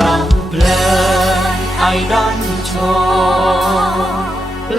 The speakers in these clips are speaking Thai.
ลำเพลินไอดอนโชว์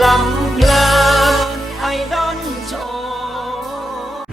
ลำเพลินไอดอนโชว์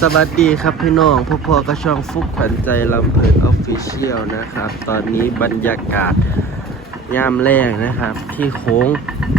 สวัสดีครับพี่น้องพวกพ่อก็ช่องฟุกขวัญใจลำเพลินออฟฟิเชียลนะครับ ตอนนี้บรรยากาศยามแรงนะครับ ที่โค้ง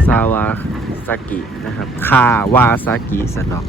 ซาวาซากินะครับคาวาซากิสนอก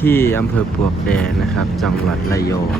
ที่อำเภอปลวกแดงนะครับ จังหวัดระยอง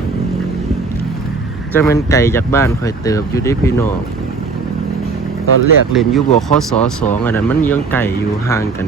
จะเป็นไก่จากบ้านคอยเติบอยู่ได้พี่น้องตอนแรกเรียนอยู่บวข้อสอสองอันนั้นมันยังไก่อยู่ห่างกัน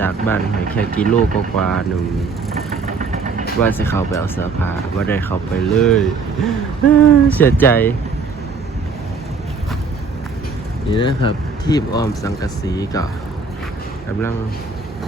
จากบ้านหอยแค่กิโลกว่าหนึ่งว่าจะเข้าไปเอาเสื้อผ้าว่าได้เข้าไปเลยเสียใจ นี่นะครับ ทีมออมสังกสีก็กำลัง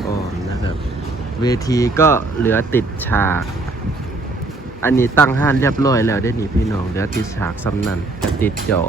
ออมนะครับ เวทีก็เหลือติดฉาก อันนี้ตั้งห้านเรียบร้อยแล้วได้อนี่พี่น้องเหลือติดฉากสำนันจะติดจอ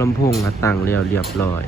ลำโพงก็ตั้งเรียวเรียบร้อย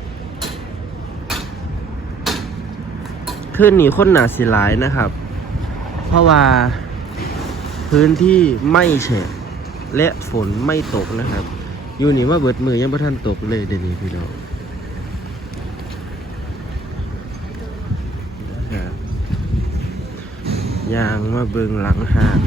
คืนหนี้คนหนาสิหลายนะครับ เพราะว่าพื้นที่ไม่แฉะและฝนไม่ตกนะครับ อยู่นี่ว่าเบิดมือยังบ่ทันตกเลยเดี๋ยวนี้พี่น้องยางมาเบิงหลังห้าง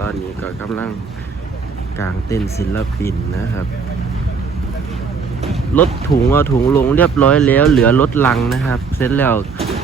ตอนนี้ก็กำลังกลางเต้นศิลปินนะครับรถถุงเอาถุงลงเรียบร้อยแล้ว เหลือรถลังนะครับ เสร็จแล้ว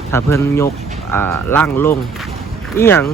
ถ้าเพิ่นยกอ่าล่างลงอีหยัง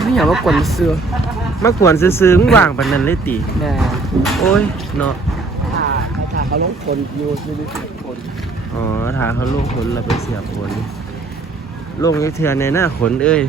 ไม่อยากว่ากวนเสื้อมากวนซื้อๆมึงว่างปานนั้นเลยติแน่โอ้ยเนาะถ้าถ้าเขาลงคนอยู่ไม่รู้สึกคน อ๋อถ้าเขาลงขนเราไปเสียบขนลงยักเทือในหน้าขนเอ้ย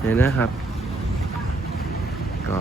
เห็นนะครับ ก็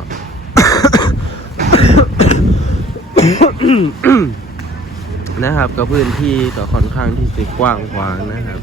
นะครับก็พื้นที่ก็ค่อนข้างที่จะกว้างขวางนะครับ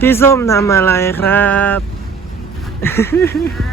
พี่ส้มทำอะไรครับ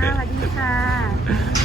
สวัสดีค่ะ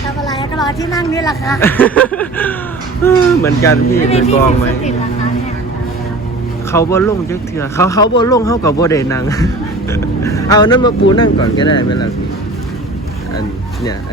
ทำอะไรก็รอที่นั่งนี่แหละค่ะเหมือนกันพี่เป็นกองไหมติดราคาเนี่ยเขาบ่ลงจักเถื่อเขาเขาบ่ลงเขากับบ่ได้นั่ง เอานั่นมาปูนั่งก่อนก็ได้ไหมล่ะพี่อันเนี่ยไอ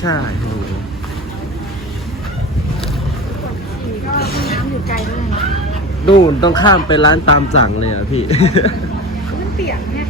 ใช่ห้องนี้ก็น้ำอยู่ไกลด้วยนู่นต้องข้ามไปร้านตามสั่งเลยอะพี่ มันเปียกเนี่ย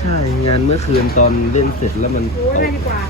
ใช่งานเมื่อคืนตอนเล่นเสร็จแล้วมันโอ้ยตไม่กดีกว่า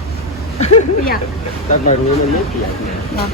เปียกแต่ตอนนี้มันไม่เปียกนะ เนาะ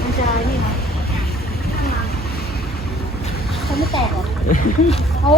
มันจะนี่ไห มจะไม่แตกหรอโอ้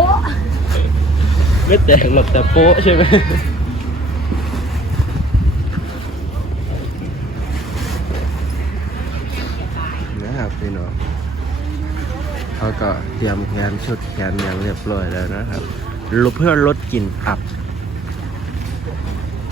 ไม่แตกหรอกแต่โป๊ะใช่ไหมนะครับพี่น้องเขาก็เตรียมแขนชุดแขนอย่างเรียบร้อยแล้วนะครับลดเพื่อลดกลิ่นอับ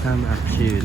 ห้ามอับชื้น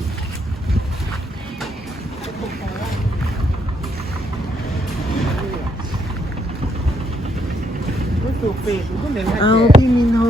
รู้สึกเฟกรู้สึกเหนื่อยเอาพี่มินโฮ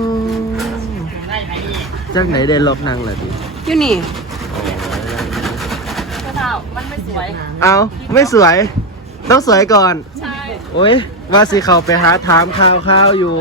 จากไหนได้ล็อกนางล่ะดิอยู่นี่มันไม่สวย เอาไม่สวย ต้องสวยก่อน ใช่ โอ้ยว่าสิเขาไปหาถามข่าวข่าวอยู่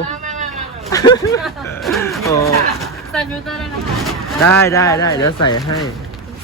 โอ้ใส่ฟิลเตอร์ได้นะคะได้ได้ได้เดี๋ยวใส่ให้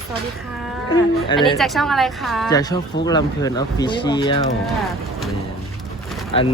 สวัสดีค่ะ อันนี้อันนี้จากช่องอะไรคะ จากช่องฟุกลำเพลินออฟฟิเชียลค่ะ อัน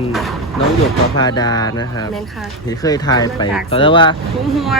น้องหยกประพาดานะครับเน้นค่ะเห็นเคยถ่ายไปตอนแรกว่าพุงหัว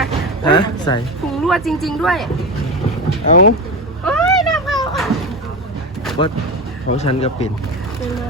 ฮะใส่พุงรั่วจริง ๆ ด้วย เอ้าโอ้ยน้ำเขาว่าของฉันก็เป็นเป็นโล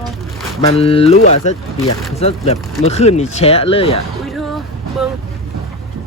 มันรั่วซะเปียกซะแบบเมื่อคืนนี่แชะเลยอะอุ้ยเธอเบิง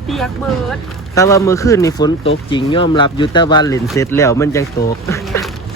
เปียกเบิดแต่ว่าเมื่อคืนนี่ฝนตกจริงยอมรับอยู่แต่ว่าเล่นเสร็จแล้วมันยังตก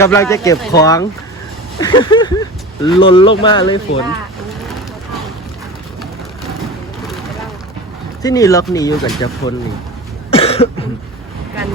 กำลังจะเก็บของหล่นลงมาเลยฝน ที่นี่ล็อกหนี่อยู่กันจะพ้นนี่ กัน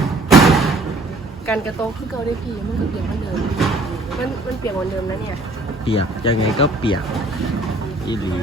กันกระโตกคือเกาได้พี่มันก็เปียกเหมือนเดิม มันมันเปียกเหมือนเดิมนะเนี่ยเปียกยังไงก็เปียกอีหลี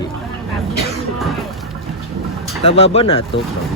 แต่ว่าบ่น่าตกหรอก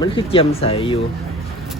มันคือเจียมใสอยู่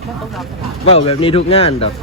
มันต้องรับตลาดเว่าแบบนี้ทุกงานดอก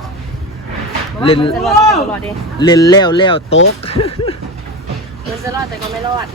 เล่น มันจะรอดแต่ก็รอดดิเล่นแล้วแล้วตก มันจะรอดแต่ก็ไม่รอด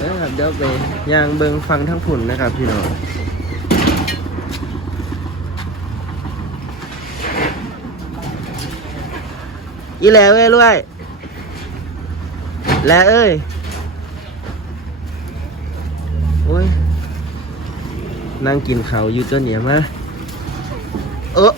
นะครับเดี๋ยวไปยางเบิงฟังทั้งผุนนะครับพี่น้องอีแล้วเอ้ยลุยแล้วเอ้ยโอ้ยนั่งกินเขาอยู่จนเหนียมาเออ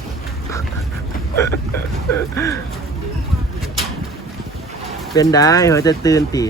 เป็นได้เขาจะตื่นตี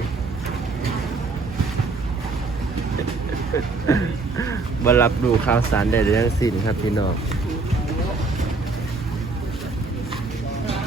บรับดูข่าวสารใดๆทั้งสิ้นครับพี่น้อง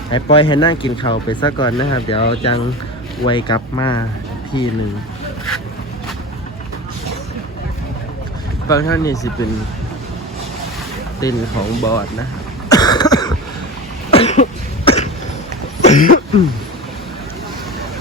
ให้ปล่อยให้นั่งกินข้าวไปซะก่อนนะครับ เดี๋ยวจังไวกลับมาพี่หนึ่งบางท่านนี่สิเป็นต้นของบอดนะ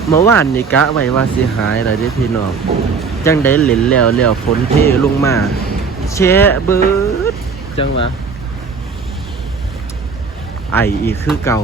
เมื่อวานนี่กะไว้ว่าสิหายอะไรได้พี่น้องจังได้เหล่นแล้วแล้วฝนเทลงมา ชะเบิดจังวะไออีกคือเก่า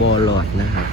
บอหลอดนะครับ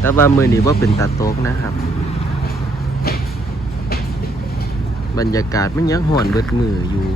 แต่ว่ามือนี้ว่าเป็นตาโต๊กนะครับ บรรยากาศมันยังห่อนเบิดมืออยู่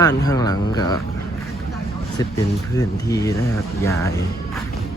ร้านข้างหลังก็จะเป็นพื้นที่นะครับยาย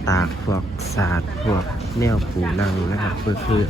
ตากพวกสาดพวกแนวปูนังนะครับเพื่อคืน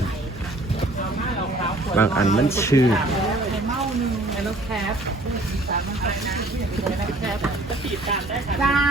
บางอันมันชื่อ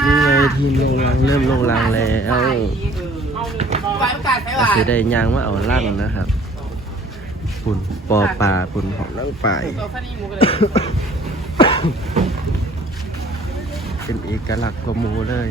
นี่ไงทีมลงรังเริ่มลงรังแล้วก็จะได้ยางว่าเอาลั่งนะครับปุ่นปอปลาปุ่นของนั่งไป เป็นเอกลักษณ์กว่าหมูเลย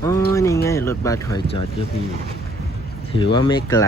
โอ้ยนี่ไงรถบัสถอยจอดอยู่พี่ ถือว่าไม่ไกล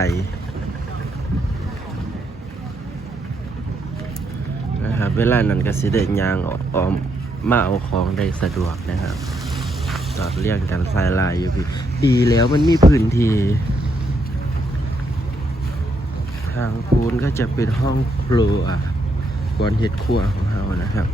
นะครับเวลานั้นก็สิเดินยางออมมาเอาของได้สะดวกนะครับ จอดเรียงกันสายลายอยู่พี่ ดีแล้วมันมีพื้นที่างพูนก็จะเป็นห้องครัวบอนเห็ดครัวของเรานะครับ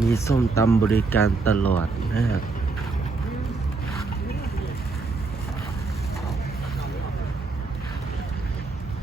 มีส้มตำบริการตลอดนะครับ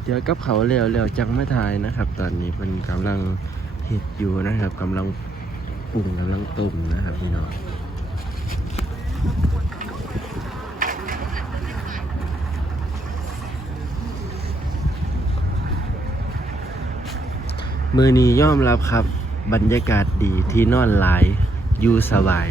เดี๋ยวกับเขาเร็วเร็วจังไม่ทายนะครับ ตอนนี้มันกำลังเห็ดอยู่นะครับกำลังปรุงกำลังต้มนะครับพี่น้อง มือนี้ย่อมรับครับ บรรยากาศดีที่นอนหลายอยู่สบาย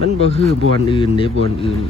มันบ่คือบอนอื่นเด้บอนอื่น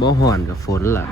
บ่ห่อนกับฝนล่ะ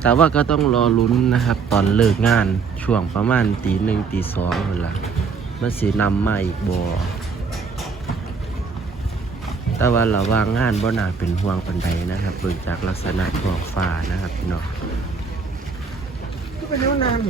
แต่ว่าก็ต้องรอลุ้นนะครับ ตอนเลิกงานช่วงประมาณตีหนึ่งตีสองคนละมันสีนำมาอีกบอแต่ว่าระว่างงานบ่น่าเป็นห่วงปันใดนะครับเบิ่งจากลักษณะท้องฟ้านะครับพี่น้อง เป็นเรื่องนั้น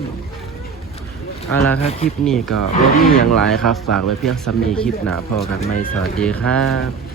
เอาละครับคลิปนี้ก็ว่มีอย่างไรครับ ฝากไว้เพียงสำนีคลิปหนาพอกันไหมสวัสดีครับ